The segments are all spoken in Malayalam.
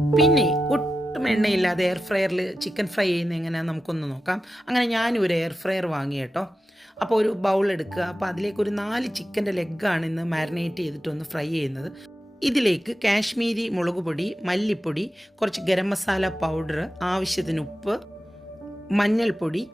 പിന്നെ ഒട്ടും എണ്ണയില്ലാതെ എയർ ഫ്രയറിൽ ചിക്കൻ ഫ്രൈ ചെയ്യുന്ന എങ്ങനെയാണെന്ന് നമുക്കൊന്ന് നോക്കാം. അങ്ങനെ ഞാനും ഒരു എയർ ഫ്രയർ വാങ്ങി കേട്ടോ. അപ്പോൾ ഒരു ബൗൾ എടുക്കുക. അപ്പോൾ അതിലേക്ക് ഒരു നാല് ചിക്കന്റെ ലെഗാണ് ഇന്ന് മാരിനേറ്റ് ചെയ്തിട്ടൊന്ന് ഫ്രൈ ചെയ്യുന്നത്. ഇതിലേക്ക് കാശ്മീരി മുളക് പൊടി മല്ലിപ്പൊടി കുറച്ച് ഗരം മസാല പൗഡർ ആവശ്യത്തിന് ഉപ്പ് മഞ്ഞൾപ്പൊടി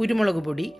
കുരുമുളക് പൊടി.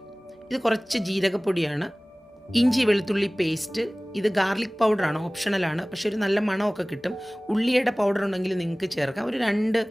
ഇത് കുറച്ച് ജീരകപ്പൊടിയാണ്. ഇഞ്ചി വെളുത്തുള്ളി പേസ്റ്റ്. ഇത് ഗാർലിക് പൗഡറാണ് ഓപ്ഷണലാണ് പക്ഷേ ഒരു നല്ല മണമൊക്കെ കിട്ടും. ഉള്ളിയുടെ പൗഡർ ഉണ്ടെങ്കിൽ നിങ്ങൾക്ക് ചേർക്കാം. ഒരു രണ്ട്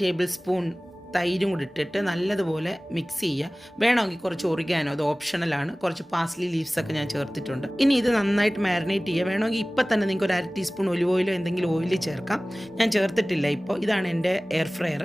ടേബിൾ സ്പൂൺ തൈരും കൂടി ഇട്ടിട്ട് നല്ലതുപോലെ മിക്സ് ചെയ്യുക. വേണമെങ്കിൽ കുറച്ച് ഒറിഗാനോ അത് ഓപ്ഷണലാണ് കുറച്ച് പാസ്ലി ലീവ്സ് ഒക്കെ ഞാൻ ചേർത്തിട്ടുണ്ട്. ഇനി ഇത് നന്നായിട്ട് മാരിനേറ്റ് ചെയ്യുക. വേണമെങ്കിൽ ഇപ്പം തന്നെ നിങ്ങൾക്ക് ഒരു അര ടീസ്പൂൺ ഒലിവ് ഓയിലോ എന്തെങ്കിലും ഓയിൽ ചേർക്കാം. ഞാൻ ചേർത്തിട്ടില്ല ഇപ്പോൾ. ഇതാണ് എന്റെ എയർ ഫ്രയർ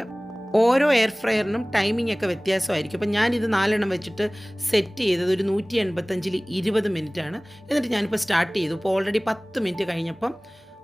ഓരോ എയർ ഫ്രയറിനും ടൈമിംഗ് ഒക്കെ വ്യത്യാസമായിരിക്കും. അപ്പം ഞാനിത് നാലെണ്ണം വെച്ചിട്ട് സെറ്റ് ചെയ്തത് ഒരു നൂറ്റി എൺപത്തഞ്ചിൽ ഇരുപത് ആണ് എന്നിട്ട് ഞാനിപ്പോൾ സ്റ്റാർട്ട് ചെയ്തു. ഇപ്പോൾ ഓൾറെഡി പത്ത് മിനിറ്റ് കഴിഞ്ഞപ്പം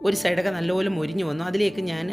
ഒരു സൈഡൊക്കെ നല്ലപോലെ മൊരിഞ്ഞു വന്നു. അതിലേക്ക് ഞാൻ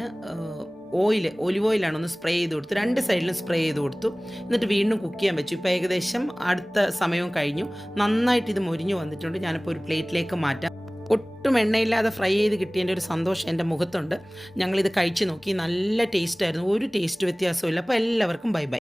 ഓയിൽ ഒലിവ് ഓയിലാണ് ഒന്ന് സ്പ്രേ ചെയ്ത് കൊടുത്തു. രണ്ട് സൈഡിലും സ്പ്രേ ചെയ്ത് കൊടുത്തു. എന്നിട്ട് വീണ്ടും കുക്ക് ചെയ്യാൻ വെച്ചു. ഇപ്പോൾ ഏകദേശം അടുത്ത സമയവും കഴിഞ്ഞു. നന്നായിട്ട് ഇത് മൊരിഞ്ഞു വന്നിട്ടുണ്ട്. ഞാനിപ്പോൾ ഒരു പ്ലേറ്റിലേക്ക് മാറ്റാം. ഒട്ടും എണ്ണയില്ലാതെ ഫ്രൈ ചെയ്ത് കിട്ടിയതിന്റെ ഒരു സന്തോഷം എന്റെ മുഖത്തുണ്ട്. ഞങ്ങളിത് കഴിച്ച് നോക്കി. നല്ല ടേസ്റ്റായിരുന്നു ഒരു ടേസ്റ്റ് വ്യത്യാസമില്ല അപ്പോൾ എല്ലാവർക്കും ബൈ ബൈ